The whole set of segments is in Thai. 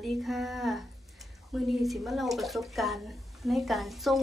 วัสดีค่ะ มือนี้สิมาเล่าประสบการณ์ในการส่ง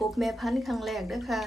กบแม่พันธุ์ครั้งแรกด้อค่ะ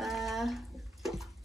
อ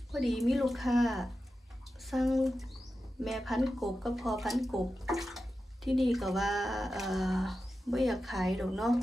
พอดีมีลูกค้าสั่งแม่พันธุ์กบกับพอพันธุ์กบ ที่นี่ก็ว่าเอ่อไม่อยากขายดอกเนาะ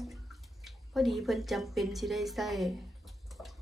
พอดีเพิ่นจำเป็นสิได้ใส่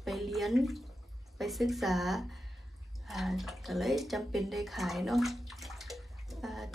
ไปเรียนไปศึกษาอ่าก็เลยจำเป็นได้ขายเนาะ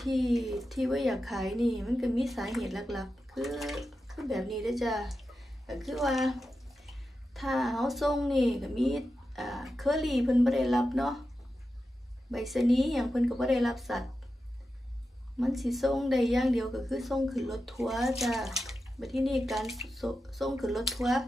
ที่ที่ว่าอยากขายนี่ มันก็มีสาเหตุหลักๆ คือคือแบบนี้ด้จ้ะก็คือว่า ถ้าเฮาส่งนี่ก็มีอ่าเคอรี่เพิ่นบ่ได้รับเนาะใบสนีย์หยังเพิ่นก็บ่ได้รับสัตว์ มันสิส่งได้อย่างเดียวก็คือส่งขึ้นรถทัวร์จ้ะบัดที่นี่การส่งขึ้นรถทัวร์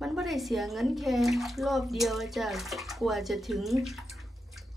มันบ่ได้เสียเงินแค่รอบเดียวจ้ะกว่าจะถึง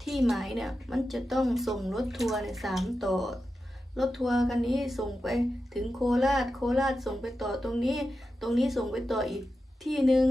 ที่หมายเนี่ยมันจะต้องส่งรถทัวร์เนี่ยสามต่อรถทัวร์คันนี้ส่งไปถึงโคราชโคราชส่งไปต่อตรงนี้ ตรงนี้ส่งไปต่ออีกที่หนึ่ง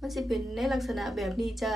มันจะเป็นในลักษณะแบบนี้จ้ะ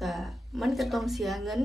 ก็มันก็ต้องเสียเงิน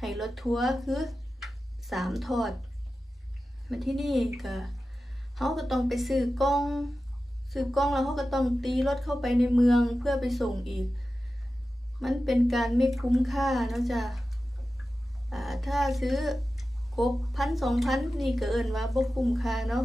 ให้รถทัวร์คือสามทอดมาที่นี่ก็เขาก็ต้องไปซื้อกล้องซื้อกล้องแล้วเขาก็ต้องตีรถเข้าไปในเมืองเพื่อไปส่งอีก มันเป็นการไม่คุ้มค่าเนาะจ้ะอ่าถ้าซื้อครบพันสองพันนี่ก็เอินว่าบ่คุ้มค่าเนาะ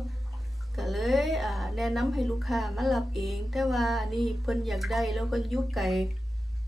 ก็เลยแนะนำให้ลูกค้ามารับเอง แต่ว่านี่เพิ่นอยากได้แล้วเพิ่นอยุกไก่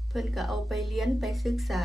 เพิ่นก็เอาไปเรียนไปศึกษา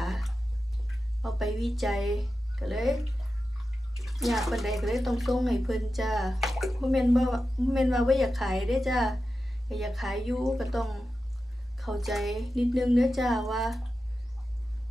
เอาไปวิจัยก็เลยอยากปันใดก็เลยต้องส่งให้เพิ่นจ้าบ่แม่นว่าบ่แม่นว่าบ่าอยากขายเด้จ้าอยากขายอยู่ก็ต้อง เข้าใจนิดนึงเด้อจ้าว่า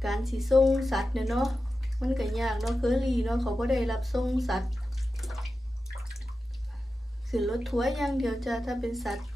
การสิส่งสัตว์เนี่ยเนาะมันก็ยากเนาะเคอรี่เนาะเขาบ่ได้รับส่งสัตว์ขึ้นรถทัวร์อย่างเดียวจ้าถ้าเป็นสัตว์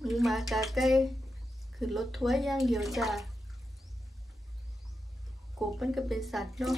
หมูหมากาไก่ขึ้นรถทัวร์อย่างเดียวจ้ากบมันก็เป็นสัตว์เนาะ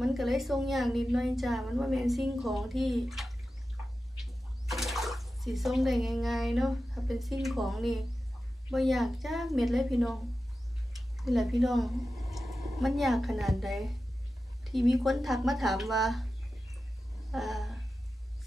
มันก็เลยส่งอย่ากนิดหน่อยจ้ามันว่าแม่นสิ่งของที่ สีส้มได้ง่ายๆเนาะถ้าเป็นสิ่งของนี่บ่อยากจ้ากเม็ดเลยพี่น้องนี่แหละพี่น้อง มันยากขนาดใดที่มีคนทักมาถามว่าอ่า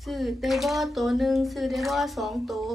ซื้อได้บ่ตัวหนึ่งซื้อได้บ่สองตัว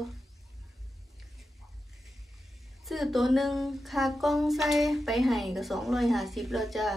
ซื้อตัวหนึ่งค่ากล้องใส่ไปให้ก็สองร้อยห้าสิบแล้วจ้า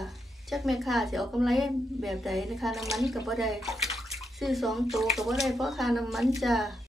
จักแม่ค้าสิเอากำไรแบบใดนะคะน้ำมันก็บ่ได้ซื้อสองตัวก็บ่ได้เพราะค่าน้ำมันจ้า